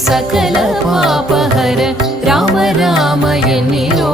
सकल पापहर राम रामय निरो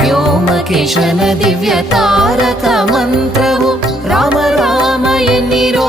व्योमकेशन दिव्यतारक मन्त्रवु राम रामय निरो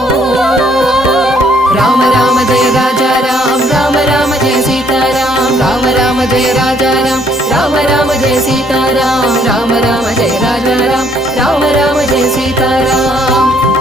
राम राम जय राजा राम राम राम जय सीताराम राम राम जय राजा राम राम राम जय सीताराम राम राम जय राजा राम राम राम जय सीताराम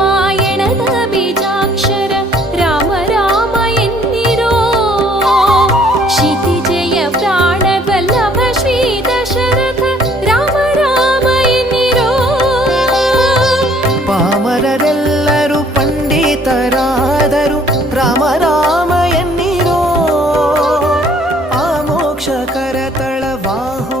कर तळवाहो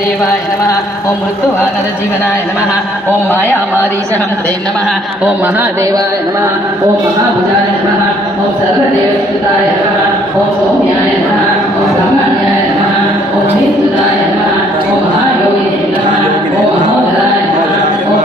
देवाय नमः ओम मृत्युवानर जीवनाय नमः ओम हम हंसे नमः ओम महादेवाय नमः ओम महाभुजाय नमः ओम सर्वदेवस्कृताय नमः ओम सौम्याय नमः ओम सामान्याय नमः ओम निस्तुताय नमः ओम महायोगी नमः ओम महोदराय नमः ओम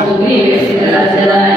नमः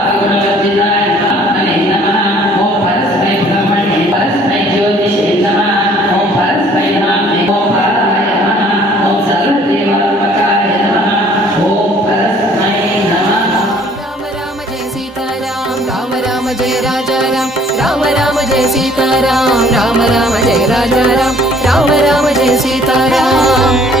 రామ రామ జయ సీతారాం రామ రామ జయ రాజారాం రామ రామ జయ సీతారాం.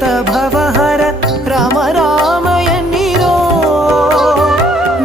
ప్రేత భవహర రామ రామయ నిరో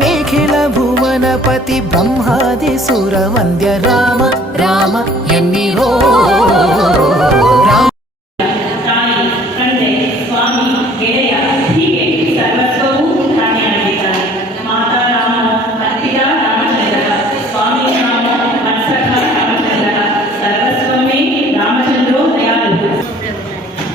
నిఖిల భువనపతి బ్రహ్మాది సురవంద్య రామ రామ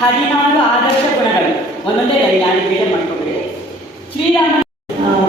ಹದಿನಾರು ಆದರ್ಶ ಗುಣಗಳು. ಒಂದೊಂದೇ ಲೈನ್ ನಾನು ಬೇರೆ ಮಾಡ್ಕೊಬಿಡಿ. ಶ್ರೀರಾಮ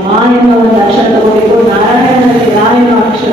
ಮಾನೆಂಬ ಒಂದು ಅಕ್ಷರ ತಗೋಬೇಕು ನಾರಾಯಣನಲ್ಲಿ ರಾಮೆಂಬ ಅಕ್ಷರ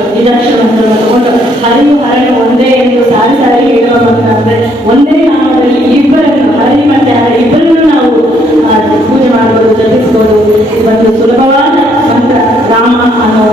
ಅಂತ ತಗೊಂಡು ಹರಿವು ಹರಳು ಒಂದೇ ಎಂದು ಸಾರಿ ಸಾರಿ ಹೇಳುವ ಒಂದೇ ನಾಮದಲ್ಲಿ ಇಬ್ಬರನ್ನು ಹರಿ ಮತ್ತೆ ಹರಿ ಇಬ್ಬರನ್ನು ನಾವು ಪೂಜೆ ಮಾಡಬಹುದು ಜಪಿಸ್ಬೋದು ಒಂದು ಸುಲಭವಾದ ಮಂತ್ರ. ರಾಮ ಅನ್ನೋ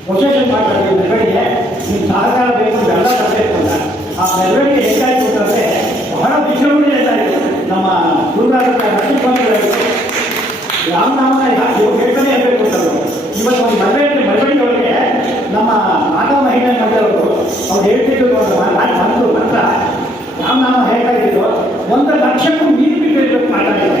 ಒಂದು ಲಕ್ಷಕ್ಕೂ ಮೀರಿ ಬೇಕು ಮಾತಾಡಿದೆ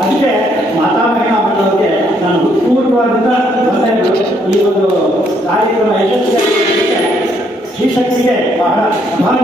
ಅದಕ್ಕೆ ಮಾತಾಮಹ ಅನ್ನೋದಕ್ಕೆ ನಾನು ಉತ್ಪೂರ್ಣವಾದಿಂದ ಈ ಒಂದು ಕಾರ್ಯಕ್ರಮ ಯಶಸ್ವಿಗೆ ಶ್ರೀಶಕ್ತಿಗೆ ಬಹಳ ಅಭಿಮಾನ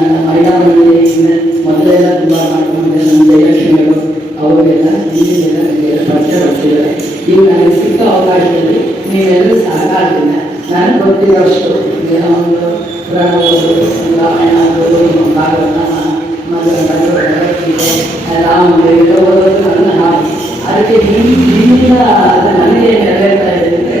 ಅದಕ್ಕೆ ನಿಮ್ಮಿಂದ ಅದು ನನಗೆ ನೆರವೇರ್ತಾ ಇದ್ದರೆ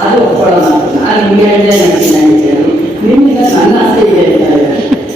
ಅದು ಒಪ್ಕೊಳ್ಳೋಣ ನಾನು ನಿಮಗೆ ಹೇಳಿದೆ ನನಗೆ ನಾನು ನಿಮ್ಮಿಂದ ನನ್ನ ಆಸೆ ಇದೆ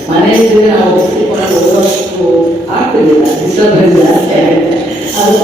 ಮನೆಯಲ್ಲಿ ನಾವು ಒಪ್ಪಿಕೊಂಡು ಹೋಗುವಷ್ಟು ಆಗ್ತಿರಲಿಲ್ಲ ಡಿಸ್ಟರ್ಬೆನ್ಸ್ ಜಾಸ್ತಿ ಆಗುತ್ತೆ ಅದು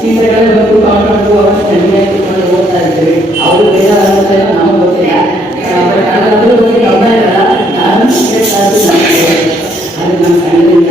ಹಿಂದೆಗಡೆ ಬಂದು ಕಾಂಟ್ರಾಕ್ಟ್ ಅವರ ನನಗೆ ಬಗ್ಗೆ ಇದ್ದೀವಿ ಅವರು ಬೇಡ ಅಂತ ನಾವು ಗೊತ್ತಿಲ್ಲ. ಅದ್ರ ಬಗ್ಗೆ ಗಮನ ನಾನು ಅದು ನಮ್ಮ ತಂಡದಿಂದ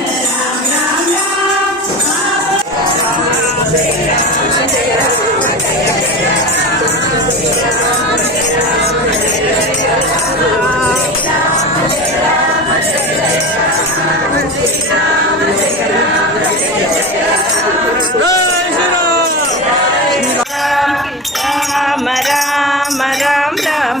రామ రామ రామ రామ రామ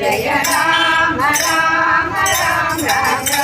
జయ రామ రామ రామ రామ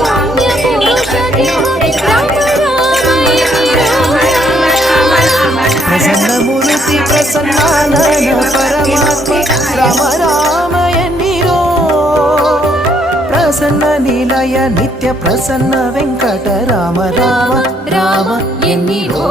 పుణ్య పురుష రామ ప్రసన్నమూర్తి ప్రసన్నానన పరమాత్మ రామ రామ నిలయ నిత్య ప్రసన్న వెంకట రామ రామ రామ ఎన్నిరో.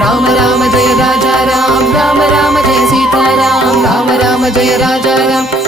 రామ రామ జయ రాజా రామ రామ రామ జయ సీతారాం రామ రామ జయ రాజా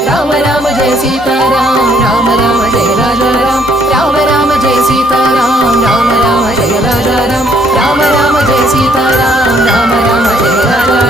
రామ రామ జయ సీతారాం రామ రామ జయ రాజా రామ రామ రామ జయ సీతారాం రామ రామ జయ రాజా రామ రామ రామ జయ సీతారాం రామ రామ జయ రాజా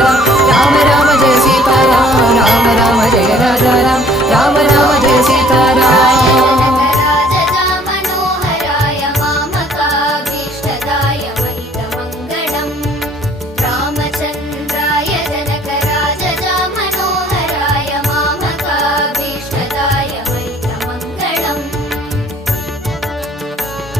రామ రామ రామ జయ సీతారాం రామ రామ జయ రాజా రామ రామ రామ జయ సీతారాం.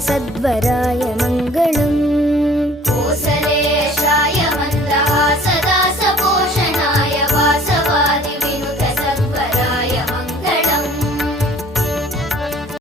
சத்வராய மங்களம்.